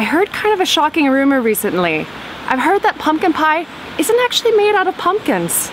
I heard kind of a shocking rumor recently. I've heard that pumpkin pie isn't actually made out of pumpkins.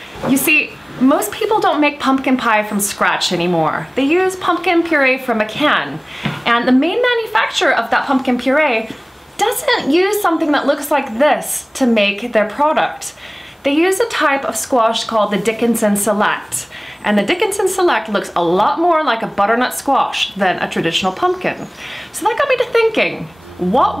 You see, most people don't make pumpkin pie from scratch anymore. They use pumpkin puree from a can. And the main manufacturer of that pumpkin puree doesn't use something that looks like this to make their product. They use a type of squash called the Dickinson Select. And the Dickinson Select looks a lot more like a butternut squash than a traditional pumpkin. So that got me to thinking, what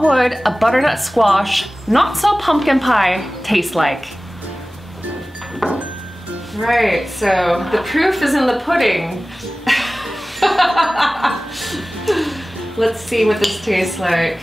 would a butternut squash, not so pumpkin pie, taste like? Right, so the proof is in the pudding. Let's see what this tastes like.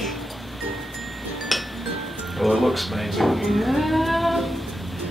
Well, it looks amazing. Yeah.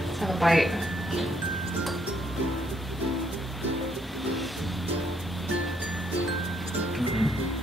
Let's have a bite.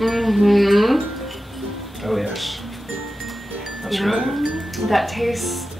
Mm-hmm. Oh yes. That's Yeah. right. That tastes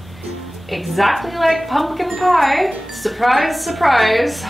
exactly like pumpkin pie. Surprise, surprise.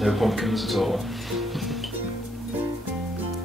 No pumpkins at all.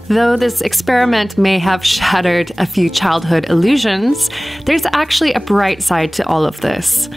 Though this experiment may have shattered a few childhood illusions, there's actually a bright side to all of this.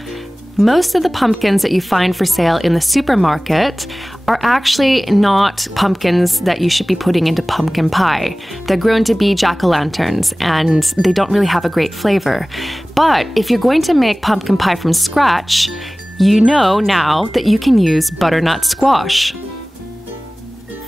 Most of the pumpkins that you find for sale in the supermarket are actually not pumpkins that you should be putting into pumpkin pie. They're grown to be jack o' lanterns and they don't really have a great flavor. But if you're going to make pumpkin pie from scratch, you know now that you can use butternut squash.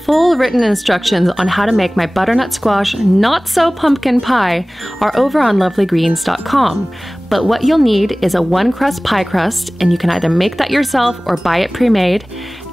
Full written instructions on how to make my butternut squash not so pumpkin pie are over on lovelygreens.com. But what you'll need is a one crust pie crust, and you can either make that yourself or buy it pre made.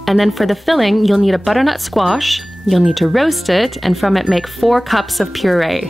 And then for the filling, you'll need a butternut squash, you'll need to roast it, and from it, make four cups of puree.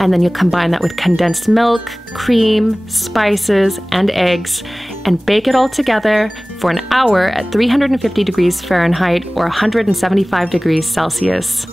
And then you'll combine that with condensed milk, cream, spices, and eggs, and bake it all together for an hour at 350 degrees Fahrenheit or 175 degrees Celsius.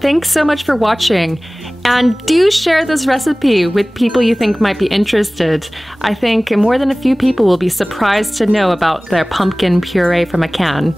Thanks so much for watching. And do share this recipe with people you think might be interested. I think more than a few people will be surprised to know about their pumpkin puree from a can.